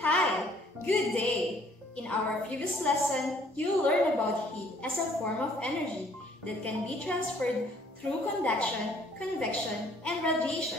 Hi, good day! In our previous lesson, you learned about heat as a form of energy that can be transferred through conduction, convection, and radiation.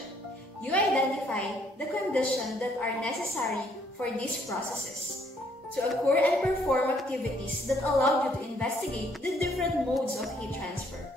You identified the conditions that are necessary for these processes to occur and perform activities that allowed you to investigate the different modes of heat transfer.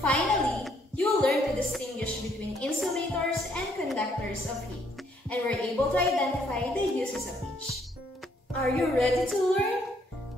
Finally, you learned to distinguish between insulators and conductors of heat and were able to identify the uses of each. Are you ready to learn?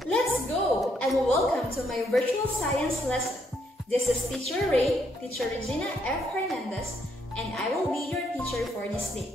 Let's go and welcome to my virtual science lesson. This is Teacher Ray, Teacher Regina F. Hernandez, and I will be your teacher for this day.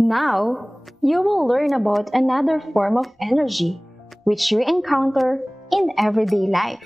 Now, you will learn about another form of energy which we encounter in everyday life,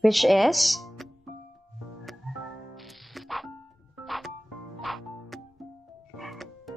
which is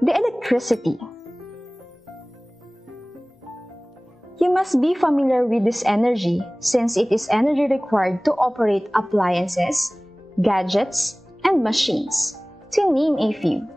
the electricity. You must be familiar with this energy since it is energy required to operate appliances, gadgets, and machines, to name a few.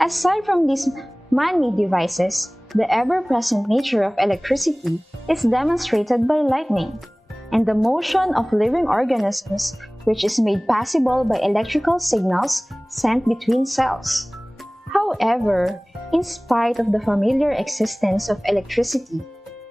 Aside from these man-made devices, the ever-present nature of electricity is demonstrated by lightning and the motion of living organisms which is made possible by electrical signals sent between cells. However, in spite of the familiar existence of electricity,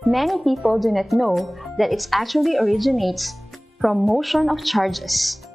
many people do not know that it actually originates from motion of charges.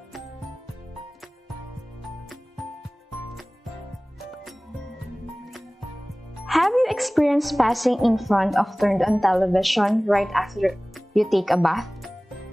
Have experienced passing in front of turned on television right after you take a bath?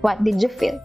What did you feel?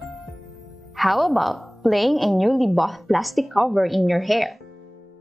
How about playing a newly bought plastic cover in your hair?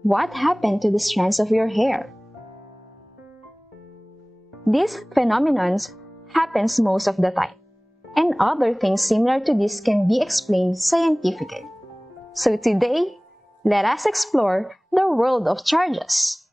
What happened to the strands of your hair? These phenomenons happens most of the time, and other things similar to this can be explained scientifically. So today, let us explore the world of charges.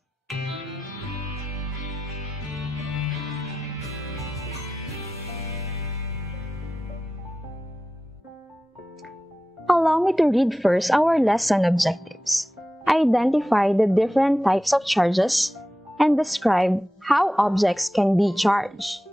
Allow me to read first our lesson objectives. Identify the different types of charges and describe how objects can be charged.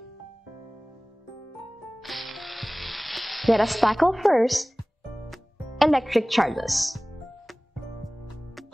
Let us tackle first electric charges.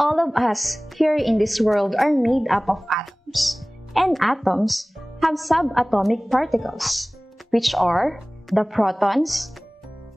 All of us here in this world are made up of atoms, and atoms have subatomic particles, which are the protons,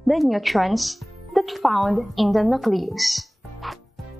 the neutrons, that found in the nucleus,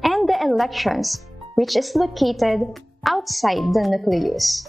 and the electrons, which is located outside the nucleus.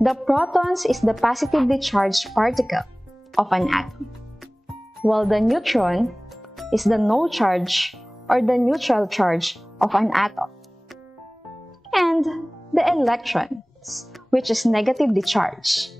The protons is the positively charged particle of an atom, while the neutron is the no charge or the neutral charge of an atom, and the electrons, which is negatively charged.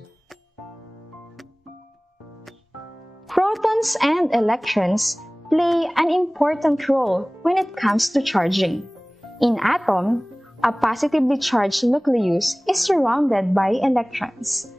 Protons and electrons play an important role when it comes to charging. In atom, a positively charged nucleus is surrounded by electrons.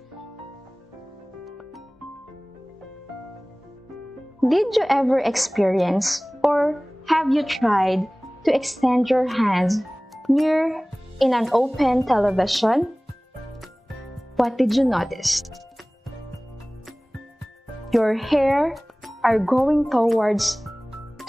Did you ever experience or have you tried to extend your hand near in an open television? What did you notice? Your hair are going towards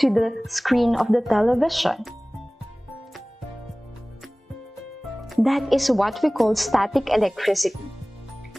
to the screen of the television. That is what we call static electricity,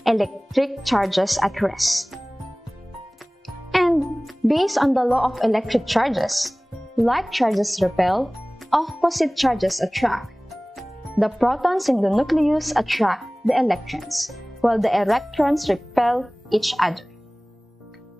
electric charges at rest. And based on the law of electric charges, like charges repel, opposite charges attract. The protons in the nucleus attract the electrons, while the electrons repel each other.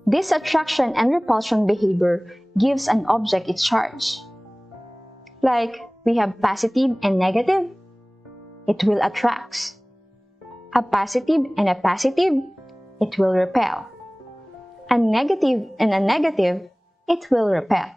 This attraction and repulsion behavior gives an object its charge. Like we have positive and negative, it will attract. A positive and a positive, it will repel. A negative and a negative, it will repel.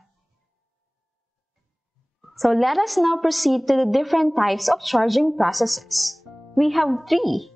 So let us now proceed to the different types of charging processes. We have three,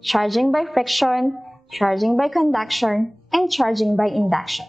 charging by friction, charging by conduction, and charging by induction.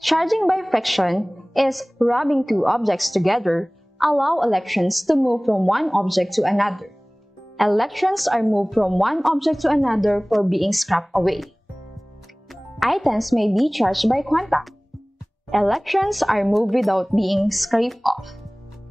Charging by friction is rubbing two objects together allow electrons to move from one object to another. Electrons are moved from one object to another for being scraped away. Items may be charged by contact. Electrons are moved without being scraped off.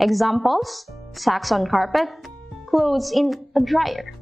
Examples, sacks on carpet, clothes in a dryer.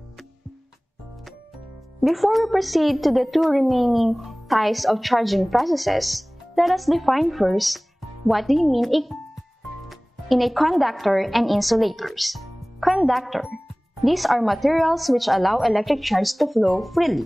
Before we proceed to the two remaining types of charging processes, let us define first what do you mean in a conductor and insulators. Conductor. These are materials which allow electric charge to flow freely.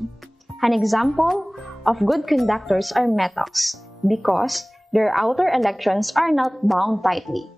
An example of good conductors are metals because their outer electrons are not bound tightly.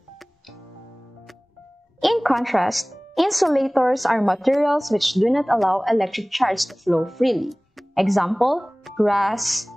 In contrast, insulators are materials which do not allow electric charge to flow freely. Example, grass,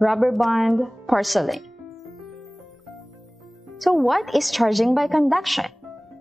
rubber band, porcelain. So what is charging by conduction?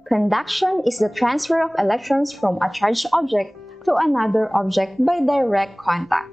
Conduction is the transfer of electrons from a charged object to another object by direct contact.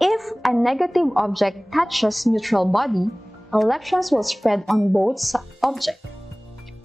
If a negative object touches neutral body, electrons will spread on both objects.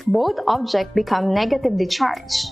Both objects become negatively charged.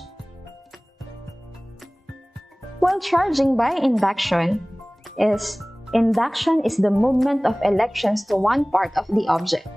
While charging by induction is induction is the movement of electrons to one part of the object.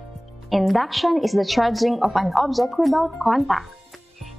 Induction is the charging of an object without contact.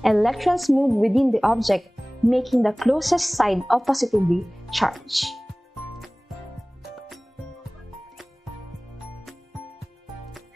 Electrons move within the object, making the closest side positively charged.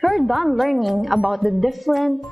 You're done learning about the different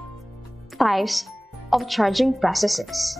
types of charging processes.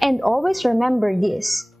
And always remember this.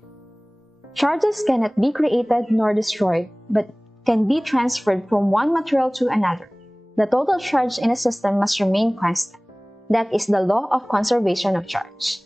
Charges cannot be created nor destroyed, but can be transferred from one material to another the total charge in a system must remain constant. That is the law of conservation of charge.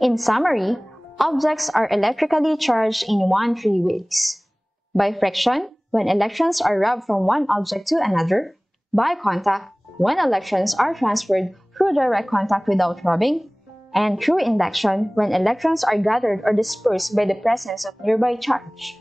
In summary, objects are electrically charged in one three ways. By friction, when electrons are rubbed from one object to another. By contact, when electrons are transferred through direct contact without rubbing. And through induction, when electrons are gathered or dispersed by the presence of nearby charge.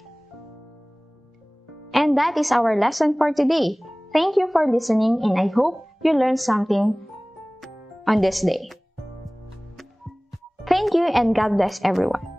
And that is our lesson for today. Thank you for listening and I hope you learned something on this day. Thank you and God bless everyone.